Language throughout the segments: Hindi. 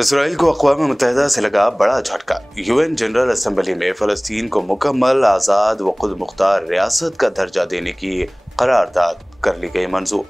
इसराइल को अकवा मुतहदा से लगा बड़ा झटका। यूएन जनरल असम्बली में फलस्तीन को मुकम्मल आज़ाद व खुद मुख्तार रियासत का दर्जा देने की करारदाद कर ली गई मंजूर।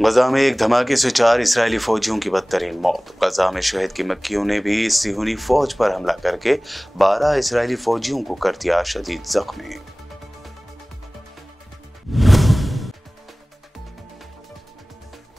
गजा में एक धमाके से चार इसराइली फौजियों की बदतरीन मौत। गजा में शहद की मक्खियों ने भी सिहुनी फौज पर हमला करके बारह इसराइली फौजियों को कर दिया शदीद जख्मी।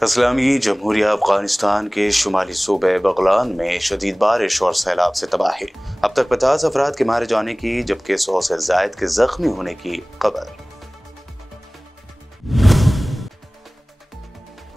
इस्लामी जमहूरिया अफ़गानिस्तान के शुमाली सूबे बगलान में शदीद बारिश और सैलाब से तबाही। अब तक पचास अफराद के मारे जाने की, जबकि सौ से जायद के जख्मी होने की खबर।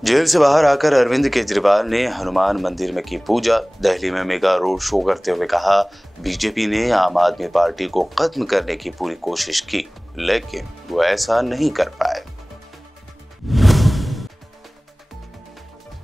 जेल से बाहर आकर अरविंद केजरीवाल ने हनुमान मंदिर में की पूजा। दिल्ली में मेगा रोड शो करते हुए कहा, बीजेपी ने आम आदमी पार्टी को खत्म करने की पूरी कोशिश की, लेकिन वो ऐसा नहीं कर पाए।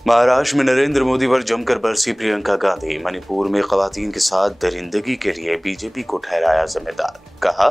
महाराष्ट्र में नरेंद्र मोदी पर जमकर बरसी प्रियंका गांधी। मणिपुर में खातन के साथ दरिंदगी के लिए बीजेपी को ठहराया जिम्मेदार। कहा,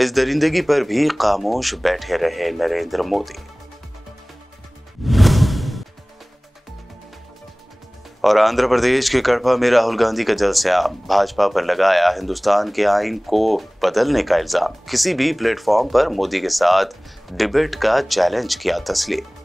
इस दरिंदगी पर भी खामोश बैठे रहे नरेंद्र मोदी। और आंध्र प्रदेश के कड़पा में राहुल गांधी का जल से आम भाजपा पर लगाया हिंदुस्तान के आइन को बदलने का इल्ज़ाम। किसी भी प्लेटफॉर्म पर मोदी के साथ डिबेट का चैलेंज किया तस्लीम।